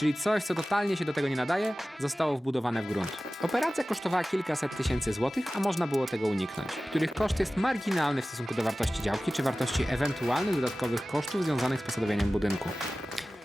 czyli coś, co totalnie się do tego nie nadaje, zostało wbudowane w grunt. Operacja kosztowała kilkaset tysięcy złotych, a można było tego uniknąć, których koszt jest marginalny w stosunku do wartości działki czy wartości ewentualnych dodatkowych kosztów związanych z posadowieniem budynku.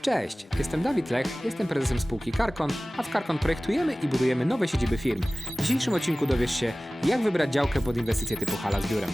Cześć, jestem Dawid Lech, jestem prezesem spółki Karkon, a w Karkon projektujemy i budujemy nowe siedziby firm. W dzisiejszym odcinku dowiesz się, jak wybrać działkę pod inwestycje typu hala z biurem.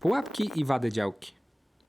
Pułapki i wady działki.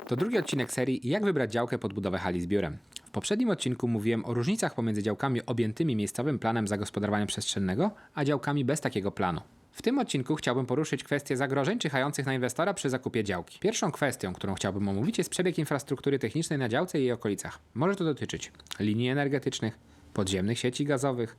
To drugi odcinek serii Jak wybrać działkę pod budowę hali z biurem. W poprzednim odcinku mówiłem o różnicach pomiędzy działkami objętymi miejscowym planem zagospodarowania przestrzennego, a działkami bez takiego planu. W tym odcinku chciałbym poruszyć kwestię zagrożeń czyhających na inwestora przy zakupie działki. Pierwszą kwestią, którą chciałbym omówić, jest przebieg infrastruktury technicznej na działce i jej okolicach. Może to dotyczyć linii energetycznych, podziemnych sieci gazowych,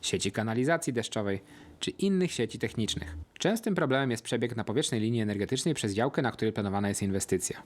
sieci kanalizacji deszczowej czy innych sieci technicznych. Częstym problemem jest przebieg na powierzchnej linii energetycznej przez działkę, na której planowana jest inwestycja.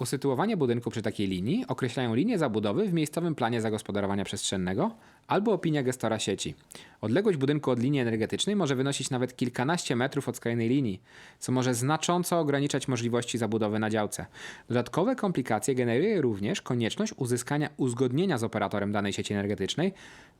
Usytuowanie budynku przy takiej linii określają linię zabudowy w miejscowym planie zagospodarowania przestrzennego albo opinia gestora sieci. Odległość budynku od linii energetycznej może wynosić nawet kilkanaście metrów od skrajnej linii, co może znacząco ograniczać możliwości zabudowy na działce. Dodatkowe komplikacje generuje również konieczność uzyskania uzgodnienia z operatorem danej sieci energetycznej,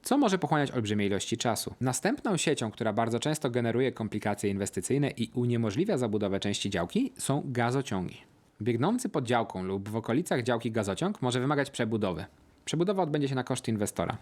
co może pochłaniać olbrzymie ilości czasu. Następną siecią, która bardzo często generuje komplikacje inwestycyjne i uniemożliwia zabudowę części działki, są gazociągi. Biegnący pod działką lub w okolicach działki gazociąg może wymagać przebudowy. Przebudowa odbędzie się na koszt inwestora,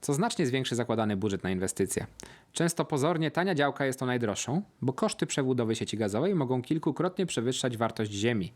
co znacznie zwiększy zakładany budżet na inwestycje. Często pozornie tania działka jest to najdroższą, bo koszty przebudowy sieci gazowej mogą kilkukrotnie przewyższać wartość ziemi.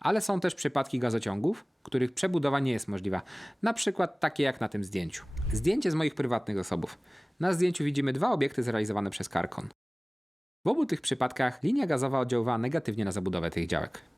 Ale są też przypadki gazociągów, których przebudowa nie jest możliwa. Na przykład takie jak na tym zdjęciu. Zdjęcie z moich prywatnych zasobów. Na zdjęciu widzimy dwa obiekty zrealizowane przez Karkon. W obu tych przypadkach linia gazowa oddziaływała negatywnie na zabudowę tych działek.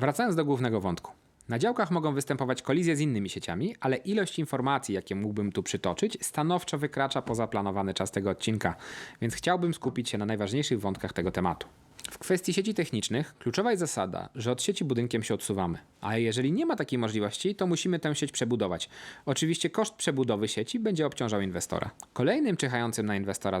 Wracając do głównego wątku. Na działkach mogą występować kolizje z innymi sieciami, ale ilość informacji, jakie mógłbym tu przytoczyć, stanowczo wykracza poza planowany czas tego odcinka, więc chciałbym skupić się na najważniejszych wątkach tego tematu. W kwestii sieci technicznych kluczowa jest zasada, że od sieci budynkiem się odsuwamy, a jeżeli nie ma takiej możliwości, to musimy tę sieć przebudować. Oczywiście koszt przebudowy sieci będzie obciążał inwestora. Kolejnym czyhającym na inwestora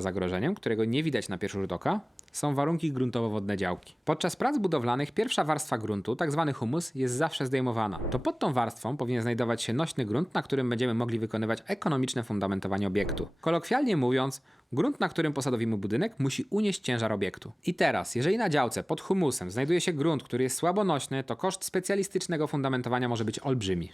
zagrożeniem, którego nie widać na pierwszy rzut oka, są warunki gruntowo-wodne działki. Podczas prac budowlanych pierwsza warstwa gruntu, tzw. humus, jest zawsze zdejmowana. To pod tą warstwą powinien znajdować się nośny grunt, na którym będziemy mogli wykonywać ekonomiczne fundamentowanie obiektu. Kolokwialnie mówiąc, grunt, na którym posadowimy budynek, musi unieść ciężar obiektu. I teraz, jeżeli na działce pod humusem znajduje się grunt, który jest słabonośny, to koszt specjalistycznego fundamentowania może być olbrzymi.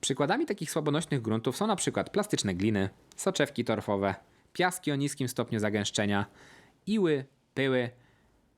Przykładami takich słabonośnych gruntów są na przykład plastyczne gliny, soczewki torfowe, piaski o niskim stopniu zagęszczenia, iły, pyły,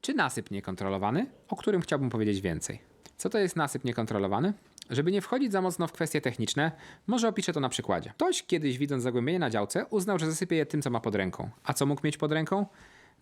czy nasyp niekontrolowany, o którym chciałbym powiedzieć więcej. Co to jest nasyp niekontrolowany? Żeby nie wchodzić za mocno w kwestie techniczne, może opiszę to na przykładzie. Ktoś kiedyś widząc zagłębienie na działce uznał, że zasypie je tym, co ma pod ręką. A co mógł mieć pod ręką?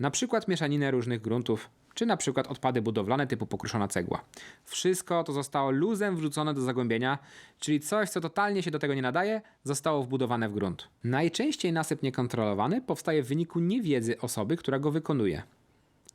Na przykład mieszaninę różnych gruntów, czy na przykład odpady budowlane typu pokruszona cegła. Wszystko to zostało luzem wrzucone do zagłębienia, czyli coś, co totalnie się do tego nie nadaje, zostało wbudowane w grunt. Najczęściej nasyp niekontrolowany powstaje w wyniku niewiedzy osoby, która go wykonuje.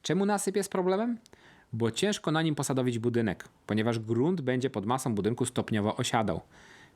Czemu nasyp jest problemem? Bo ciężko na nim posadowić budynek, ponieważ grunt będzie pod masą budynku stopniowo osiadał.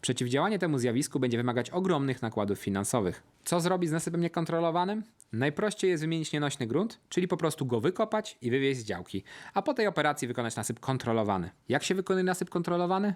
Przeciwdziałanie temu zjawisku będzie wymagać ogromnych nakładów finansowych. Co zrobić z nasypem niekontrolowanym? Najprościej jest wymienić nienośny grunt, czyli po prostu go wykopać i wywieźć z działki, a po tej operacji wykonać nasyp kontrolowany. Jak się wykonuje nasyp kontrolowany?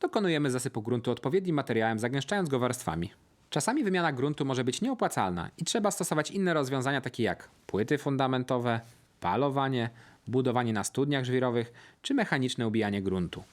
Dokonujemy zasypu gruntu odpowiednim materiałem, zagęszczając go warstwami. Czasami wymiana gruntu może być nieopłacalna i trzeba stosować inne rozwiązania takie jak płyty fundamentowe, palowanie, budowanie na studniach żwirowych czy mechaniczne ubijanie gruntu.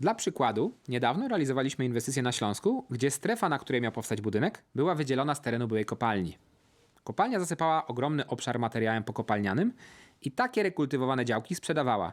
Dla przykładu, niedawno realizowaliśmy inwestycję na Śląsku, gdzie strefa, na której miał powstać budynek, była wydzielona z terenu byłej kopalni. Kopalnia zasypała ogromny obszar materiałem pokopalnianym i takie rekultywowane działki sprzedawała.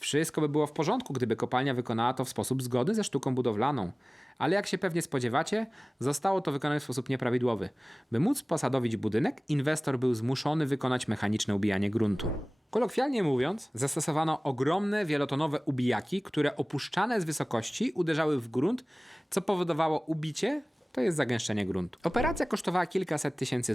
Wszystko by było w porządku, gdyby kopalnia wykonała to w sposób zgodny ze sztuką budowlaną, ale jak się pewnie spodziewacie, zostało to wykonane w sposób nieprawidłowy. By móc posadowić budynek, inwestor był zmuszony wykonać mechaniczne ubijanie gruntu. Kolokwialnie mówiąc, zastosowano ogromne wielotonowe ubijaki, które opuszczane z wysokości uderzały w grunt, co powodowało ubicie, to jest zagęszczenie gruntu. Operacja kosztowała kilkaset tysięcy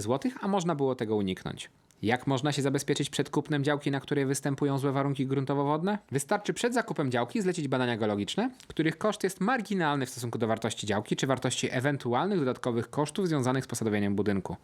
złotych, a można było tego uniknąć. Jak można się zabezpieczyć przed kupnem działki, na której występują złe warunki gruntowo-wodne? Wystarczy przed zakupem działki zlecić badania geologiczne, których koszt jest marginalny w stosunku do wartości działki czy wartości ewentualnych dodatkowych kosztów związanych z posadowieniem budynku.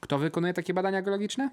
Kto wykonuje takie badania geologiczne?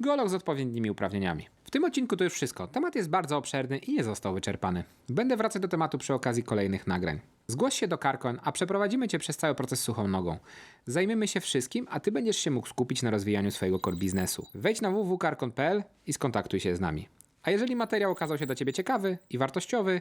Geolog z odpowiednimi uprawnieniami. W tym odcinku to już wszystko. Temat jest bardzo obszerny i nie został wyczerpany. Będę wracać do tematu przy okazji kolejnych nagrań. Zgłoś się do Karkon, a przeprowadzimy Cię przez cały proces suchą nogą. Zajmiemy się wszystkim, a Ty będziesz się mógł skupić na rozwijaniu swojego core biznesu. Wejdź na www.karkon.pl i skontaktuj się z nami. A jeżeli materiał okazał się dla Ciebie ciekawy i wartościowy,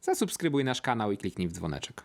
zasubskrybuj nasz kanał i kliknij w dzwoneczek.